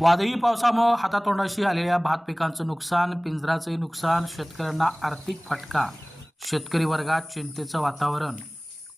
वादळी पावसामुळं हातातोंडाशी आलेल्या भात पिकांचं नुकसान पिंजराचंही नुकसान शेतकऱ्यांना आर्थिक फटका शेतकरी वर्गात चिंतेचं वातावरण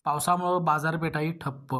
पावसामुळं बाजारपेठाही ठप्प.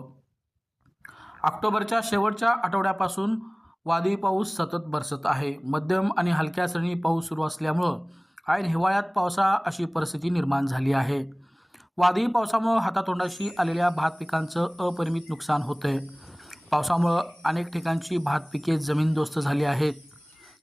ऑक्टोबरच्या शेवटच्या आठवड्यापासून वादळी पाऊस सतत बरसत आहे. मध्यम आणि हलक्या श्रेणी पाऊस सुरू असल्यामुळं ऐन हिवाळ्यात पावसा अशी परिस्थिती निर्माण झाली आहे. वादळी पावसामुळं हातातोंडाशी आलेल्या भात पिकांचं अपरिमित नुकसान होतंय. पावसामुळं अनेक ठिकाणची भात पिके जमीनदोस्त झाली आहेत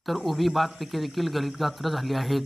तर उभी भात पिके देखील गलितगात्र झाली आहेत.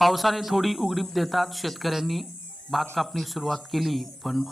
पावसाने थोडी उघडीप देतात शेतकऱ्यांनी. भात कापणी सुरुवात केली पण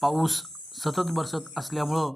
पाऊस सतत बरसत असल्यामुळं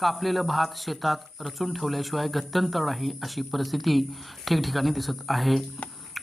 कापलेलं भात शेतात रचून ठेवल्याशिवाय गत्यंतर नाही अशी परिस्थिती ठिकठिकाणी दिसत आहे.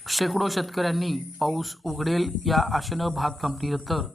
शेकडो शेतकऱ्यांनी पाऊस उघडेल या आशेनं भात कापणी तर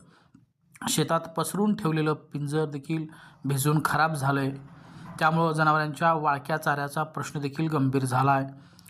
शेतात पसरून ठेवलेलं पिंजर देखील भिजून खराब झालं आहे त्यामुळं जनावरांच्या वाळक्या चाऱ्याचा प्रश्न देखील गंभीर झाला आहे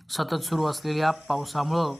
सतत सुरू असलेल्या पावसामुळं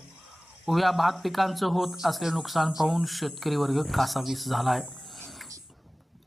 उभ्या भात पिकांचं होत असले नुकसान पाहून शेतकरी वर्ग कासावीस झाला आहे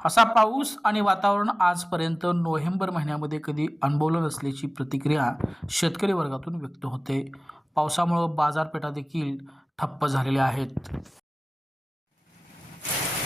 असा पाऊस आणि वातावरण आजपर्यंत नोव्हेंबर महिन्यामध्ये कधी अनुभवलं नसल्याची प्रतिक्रिया शेतकरी वर्गातून व्यक्त होते. पावसामुळं बाजारपेठा देखील ठप्प झालेल्या आहेत.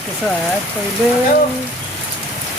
कसं आहे? पहिले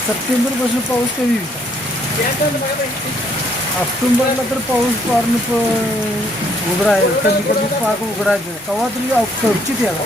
सप्टेंबरपासून पाऊस कमी होता? ऑक्टोबरला तर पाऊस उघडा आहे. कमी कमी पाक उघडायचं तेव्हा तरी खर्चित याला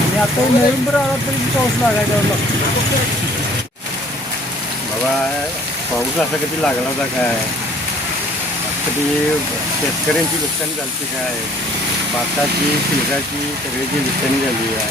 आणि आता आला तरी पाऊस लागायचा बाबा, पाऊस असा कधी लागला होता काय? कधी शेतकऱ्यांची नुकसान झाली काय? भाताची पिकाची सगळ्याची विकणी झाली आहे.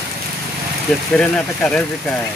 शेतकऱ्यांना आता करायचं काय?